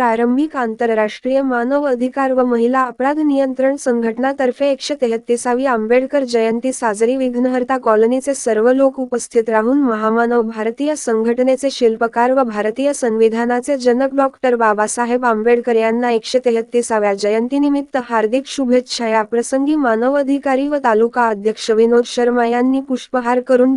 प्रारंभिक आंतरराष्ट्रीय मानव अधिकार व महिला अपराध नियंत्रण संघटनातर्फे एकशे तेहत्तीसावी आंबेडकर जयंती साजरी विघ्नहर्ता कॉलनीचे सर्व लोक उपस्थित राहून महामानव भारतीय संघटनेचे शिल्पकार व भारतीय संविधानाचे जनक डॉक्टर बाबासाहेब आंबेडकर यांना एकशे तेहत्तीसाव्या जयंतीनिमित्त हार्दिक शुभेच्छा. या प्रसंगी मानव अधिकारी व तालुका अध्यक्ष विनोद शर्मा यांनी पुष्पहार करून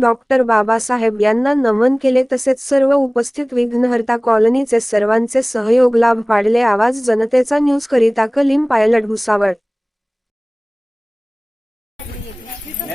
डॉक्टर बाबासाहेब यांना नमन केले. तसेच सर्व उपस्थित विघ्नहर्ता कॉलनीचे सर्वांचे सहयोग लाभ पाडले आवाज जनतेचा न्यूज करिता कलीम पायलट भुसावळ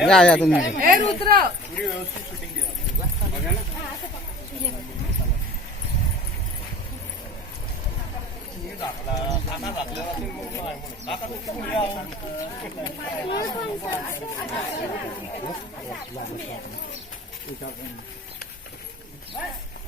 या या तुम्ही. हे रुद्र.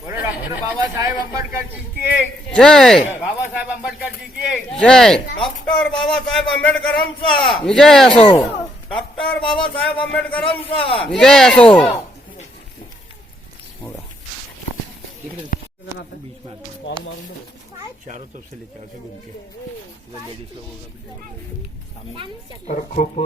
बोलो डॉक्टर बाबासाहेब आंबेडकरची की। जय। बाबासाहेब आंबेडकरची की। जय। डॉक्टर बाबासाहेब आंबेडकरांचा विजय असो। डॉक्टर बाबासाहेब आंबेडकरांचा विजय असो। तर खूप अ,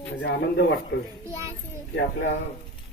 म्हणजे आनंद वाटतो की आपल्या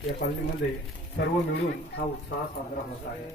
या कॉलनीमध्ये सर्व मिळून हा उत्साह साजरा होत आहे.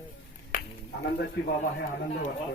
आनंदाची बाब आहे आनंद वाटतो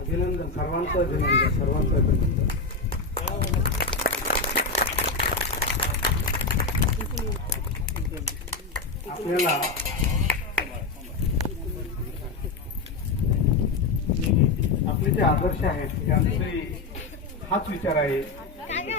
अभिनंदन सर्वांचं अभिनंदन सर्वांचं अभिनंदन. आपल्याला आपले जे आदर्श आहेत त्यांचे हाच विचार आहे.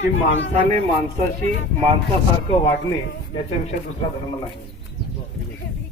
की माणसाने माणसाशी माणसासारखं वागणे याच्यापेक्षा दुसरा धर्म नाही.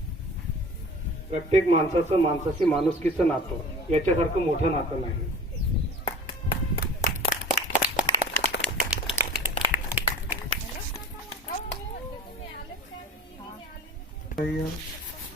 प्रत्येक माणसाचं माणसाशी माणुसकीचं नातं याच्यासारखं मोठं नातं नाही.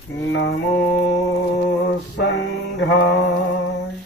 नमो संघाय.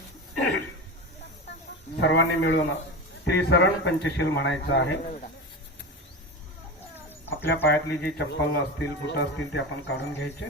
सर्वांनी मिळून त्रिसरण पंचशील म्हणायचं आहे. आपल्या पायातली जी चप्पल असतील बुट असतील ते आपण काढून घ्यायचे.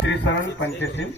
त्रिसरण पंचशील.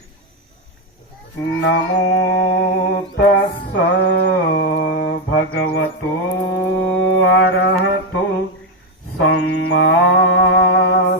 नमो तस भगवतो अरहतो सम्मा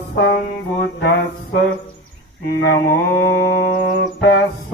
संबुद्धस्स. नमो तस्स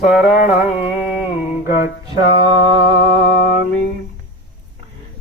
शरणं गच्छामि।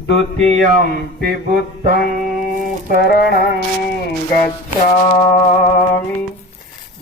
द्वितीयम्पि बुद्धं शरणं गच्छामि।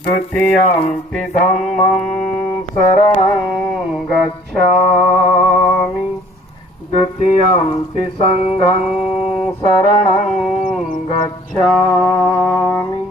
द्वितीयम्पि धम्मं शरणं गच्छामि। द्वितीयम्पि सङ्घं शरणं गच्छामि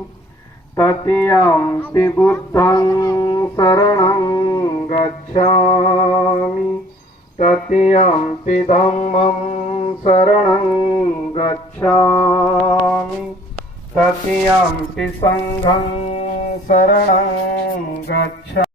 तृतीयम्पि बुद्धं शरणं गच्छामि। तृतीयम्पि धम्मं शरणं गच्छामि। तृतीयम्पि सङ्घं शरणं गच्छामि